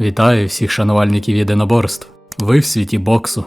Вітаю всіх шанувальників єдиноборств. Ви в світі боксу.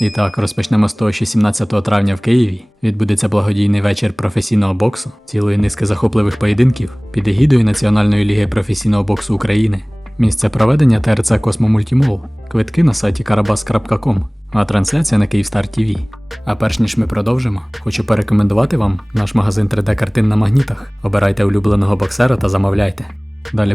І так, розпочнемо з того, що 17 травня в Києві відбудеться благодійний вечір професійного боксу, цілої низки захопливих поєдинків під егідою Національної ліги професійного боксу України. Місце проведення ТРЦ Космомультімол, квитки на сайті karabas.com, а трансляція на Київстар ТВ. А перш ніж ми продовжимо, хочу порекомендувати вам наш магазин 3D-картин на магнітах. Обирайте улюбленого боксера та замовляйте. Далі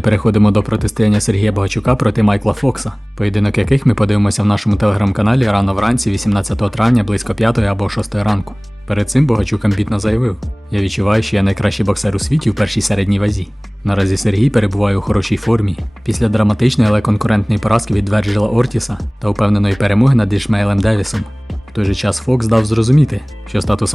переходимо до протистояння Сергія Богачука проти Майкла Фокса, поєдинок яких ми подивимося в нашому телеграм-каналі рано вранці 18 травня близько 5 або 6 ранку. Перед цим Богачук амбітно заявив: Я відчуваю, що я найкращий боксер у світі в першій середній вазі. Наразі Сергій перебуває у хорошій формі. Після драматичної, але конкурентної поразки від Верджила Ортіса та упевненої перемоги над Ішмейлем Девісом. В той же час Фокс дав зрозуміти, що статус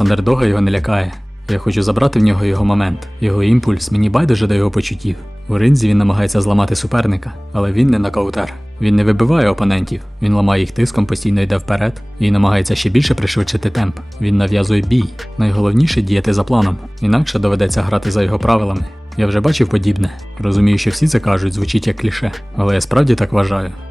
андердога його не лякає. Я хочу забрати в нього його момент, його імпульс, мені байдуже до його почуттів. У ринзі він намагається зламати суперника, але він не нокаутер. Він не вибиває опонентів, він ламає їх тиском, постійно йде вперед і намагається ще більше пришвидшити темп. Він нав'язує бій. Найголовніше діяти за планом, інакше доведеться грати за його правилами. Я вже бачив подібне. Розумію, що всі це кажуть, звучить як кліше, але я справді так вважаю.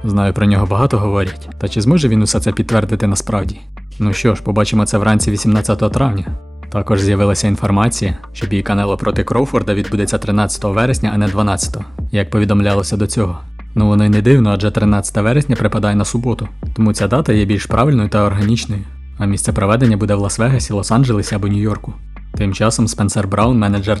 Знаю про нього багато говорять. Та чи зможе він усе це підтвердити насправді? Ну що ж, побачимо це вранці 18 травня. Також з'явилася інформація, що бій Канело проти Кроуфорда відбудеться 13 вересня, а не 12, як повідомлялося до цього. Ну воно й не дивно, адже 13 вересня припадає на суботу, тому ця дата є більш правильною та органічною, а місце проведення буде в Лас-Вегасі, Лос-Анджелесі або Нью-Йорку. Тим часом Спенсер Браун, менеджер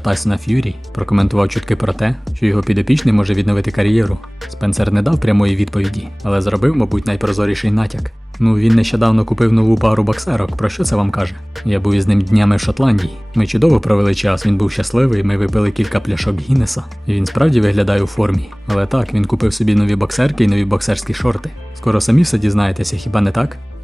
Тайсона Ф'юрі, прокоментував чутки про те, що його підопічний може відновити кар'єру. Спенсер не дав прямої відповіді, але зробив, мабуть, найпрозоріший натяк. Ну, він нещодавно купив нову пару боксерок, про що це вам каже? Я був із ним днями в Шотландії. Ми чудово провели час, він був щасливий, ми випили кілька пляшок Гіннеса, він справді виглядає у формі. Але так, він купив собі нові боксерки і нові боксерські шорти. Скоро самі все дізнаєтеся, хіба не так?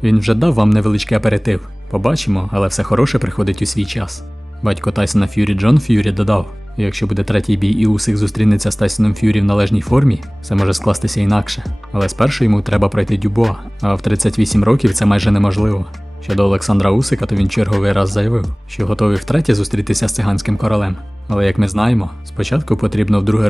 Він вже дав вам невеличкий аперитив. Побачимо, але все хороше приходить у свій час. Батько Тайсона Ф'юрі Джон Ф'юрі додав: якщо буде третій бій і Усик зустрінеться з Тайсоном Ф'юрі в належній формі, все може скластися інакше. Але спершу йому треба пройти Дюбуа, а в 38 років це майже неможливо. Щодо Олександра Усика, то він черговий раз заявив, що готовий втретє зустрітися з циганським королем. Але як ми знаємо, спочатку потрібно вдруге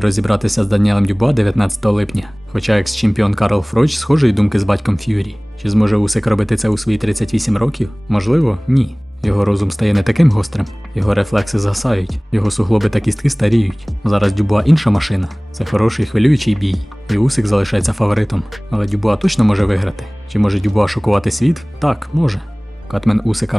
розібратися з Даніелем Дюбуа 19 липня. Хоча екс-чемпіон Карл Фроч схожої думки з батьком Ф'юрі. Чи зможе Усик робити це у свої 38 років? Можливо, ні. Його розум стає не таким гострим, його рефлекси згасають, його суглоби та кістки старіють. Зараз Дюбуа інша машина. Це хороший хвилюючий бій. І Усик залишається фаворитом. Але Дюбуа точно може виграти. Чи може Дюбуа шокувати світ? Так, може. Катмен Усика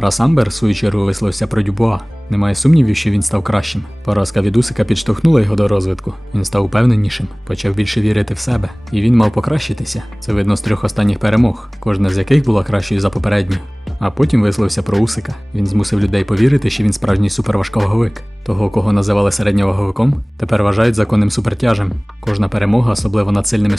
Расамбер в свою чергу висловився про Дюбуа. Немає сумнівів, що він став кращим. Поразка від Усика підштовхнула його до розвитку. Він став упевненішим, почав більше вірити в себе, і він мав покращитися. Це видно з трьох останніх перемог, кожна з яких була кращою за попередню. А потім висловився про Усика. Він змусив людей повірити, що він справжній суперважковаговик. Того, кого називали середньоваговиком, тепер вважають законним супертяжем. Кожна перемога, особливо над сильними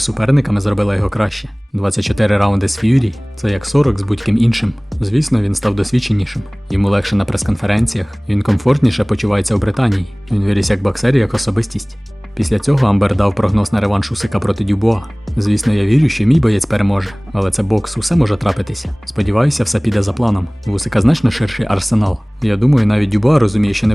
суперниками, зробила його краще. 24 раунди з Ф'юрі це як 40 з будь-ким іншим. Звісно, він став досвідченішим. Йому легше на прес-конференціях, він комфортніше почувається у Британії. Він виріс як боксер як особистість. Після цього Амбер дав прогноз на реванш Усика проти Дюбоа. Звісно, я вірю, що мій боєць переможе, але це бокс, усе може трапитися. Сподіваюся, все піде за планом. В Усика значно ширший арсенал. Я думаю, навіть Дюбуа розуміє, що не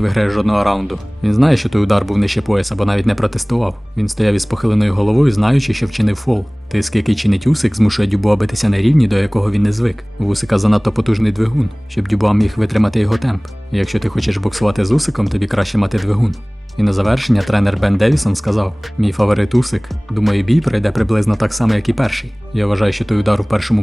виграє жодного раунду. Він знає, що той удар був нижче пояса, бо навіть не протестував. Він стояв із похиленою головою, знаючи, що вчинив фол. Тиск, який чинить Усик, змушує Дюбуа битися на рівні, до якого він не звик. В Усика занадто потужний двигун, щоб Дюбуа міг витримати його темп. Якщо ти хочеш боксувати з Усиком, тобі краще мати двигун. І на завершення тренер Бен Девісон сказав: Мій фаворит Усик, думаю, бій пройде приблизно так само, як і перший. Я вважаю, що той удар у першому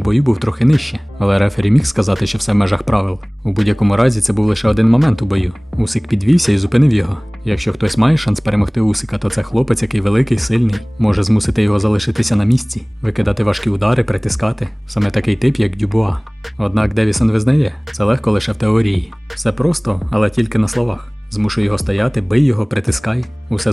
бою був трохи нижче, але рефері міг сказати, що все в межах правил. У будь-якому разі це був лише один момент у бою. Усик підвівся і зупинив його. Якщо хтось має шанс перемогти Усика, то це хлопець, який великий, сильний, може змусити його залишитися на місці, викидати важкі удари, притискати. Саме такий тип, як Дюбуа. Однак Девісон визнає, це легко лише в теорії. Все просто, але тільки на словах. Змушуй його стояти, бий його, притискай. Усе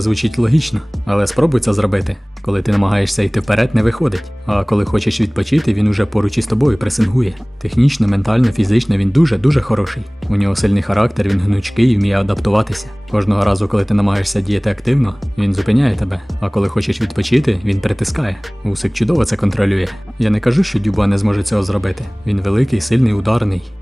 звучить логічно, але спробуй це зробити. Коли ти намагаєшся йти вперед, не виходить. А коли хочеш відпочити, він уже поруч із тобою пресингує. Технічно, ментально, фізично він дуже-дуже хороший. У нього сильний характер, він гнучкий і вміє адаптуватися. Кожного разу, коли ти намагаєшся діяти активно, він зупиняє тебе. А коли хочеш відпочити, він притискає. Усик чудово це контролює. Я не кажу, що Дюба не зможе цього зробити. Він великий, сильний, ударний.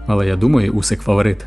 Але я думаю, Усик фаворит.